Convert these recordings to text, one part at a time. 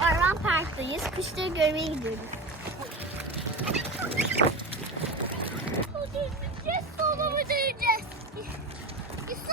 Orman Park'tayız. Kuşları görmeye gidiyoruz.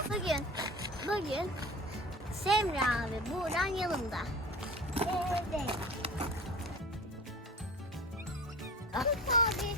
Bugün bugün, Semra ve Buğran yanımda. Evet.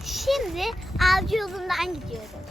Şimdi avcı yolundan gidiyorum.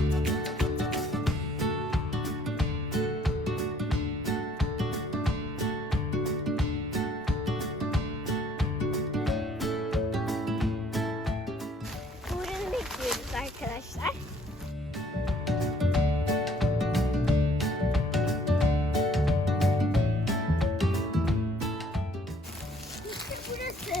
Burası.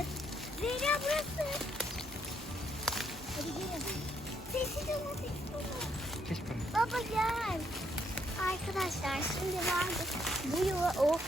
Zehra burası. Hadi gelin. Sessiz olun, sessiz olun. Geç bana. Baba gel. Arkadaşlar şimdi vardı. Bu yuva o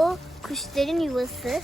o kuşların yuvası.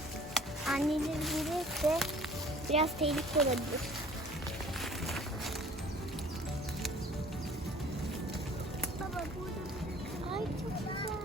Anneleri gelirse biraz tehlikeli olabilir. Baba burada Ay çok güzel.